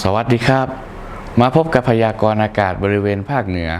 สวัสดีครับ มาพบกับพยากรณ์อากาศบริเวณภาคเหนือ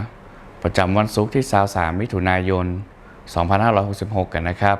ประจำวันศุกร์ที่ 23 มิถุนายน 2566 กันนะครับ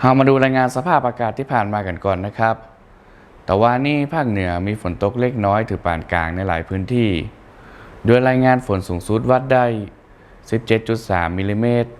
เรามาดูรายงานสภาพอากาศที่ผ่านมากันก่อนนะครับ แต่ว่านี่ภาคเหนือมีฝนตกเล็กน้อยถึงปานกลางในหลายพื้นที่ โดยรายงานฝนสูงสุดวัดได้ 17.3 มิลลิเมตร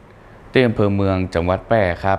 ที่อำเภอเมืองจังหวัดแปร่ครับ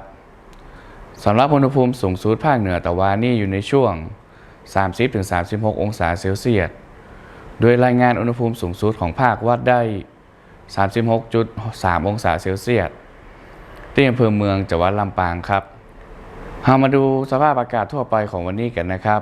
สำหรับอุณหภูมิสูงสุดภาคเหนือแต่ว่านี่อยู่ในช่วง 30-36 องศาเซลเซียส โดยรายงานอุณหภูมิสูงสุดของภาควัดได้ 36.3 องศาเซลเซียส ที่อำเภอเมืองจังหวัดลำปางครับเรามาดูสภาพอากาศทั่วไปของวันนี้กันนะครับ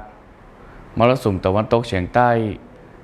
มรสุมตะวันตกเฉียงใต้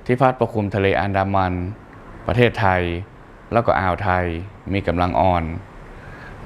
ที่พัดปกคลุมทะเลอันดามัน ประเทศไทย แล้วก็อ่าวไทยมีกำลังอ่อน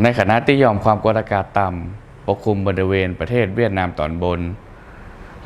ในขณะที่ยอมความกดอากาศต่ำปกคลุมบริเวณประเทศเวียดนามตอนบน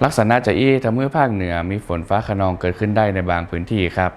ลักษณะจะอี้ทำให้ภาคเหนือมีฝนฟ้าขนองเกิดขึ้นได้ในบางพื้นที่ครับ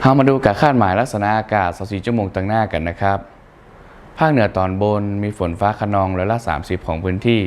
เรามาดูการคาดหมายลักษณะอากาศ24ชั่วโมงตั้งหน้ากันนะครับ ภาคเหนือตอนบนมีฝนฟ้าขนองร้อยละ 30 ของพื้นที่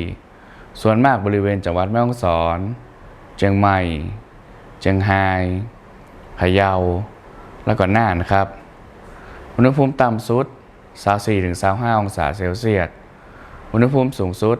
ส่วนมากบริเวณจังหวัดแม่ฮ่องสอน เชียงใหม่ เชียงราย พะเยา แล้วก็น่านครับ อุณหภูมิต่ำสุด24-25องศาเซลเซียส อุณหภูมิสูงสุด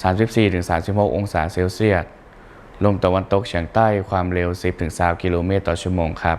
34-36 องศาเซลเซียส ลมตะวันตกเฉียงใต้ความเร็ว 10-20กิโลเมตรต่อชั่วโมงครับ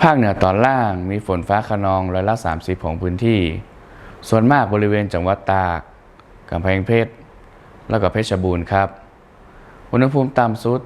ภาคเหนือตอนล่างมีฝนฟ้าขนองร้อยละ 30 ของพื้นที่ ส่วนมากบริเวณจังหวัดตากกำแพงเพชร แล้วก็เพชรบูรณ์ครับ อุณหภูมิต่ำสุด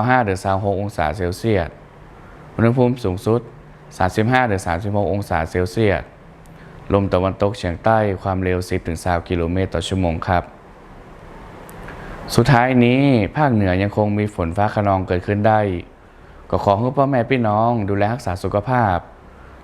25-26องศาเซลเซียส อุณหภูมิสูงสุด 35-36 องศาเซลเซียส ลมตะวันตกเฉียงใต้ความเร็ว 10-20กิโลเมตรต่อชั่วโมงครับ สุดท้ายนี้ภาคเหนือยังคงมีฝนฟ้าขนองเกิดขึ้นได้ ก็ขอให้พ่อแม่พี่น้องดูแลรักษาสุขภาพ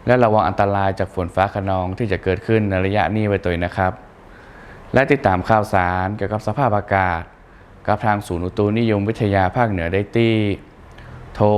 และระวังอันตรายจากฝนฟ้าขนองที่จะเกิดขึ้นในระยะนี้ไว้ตัวเองนะครับ และติดตามข่าวสารเกี่ยวกับสภาพอากาศ กับทางศูนย์อุตุนิยมวิทยาภาคเหนือได้ที่โทร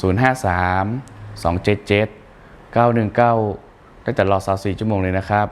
053 277 919 ได้ตลอด 24 ชั่วโมงเลยนะครับ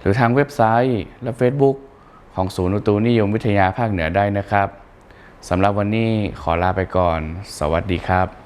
หรือทางเว็บไซต์และ Facebook ของศูนย์อุตุนิยมวิทยาภาคเหนือได้นะครับสำหรับวันนี้ขอลาไปก่อน สวัสดีครับ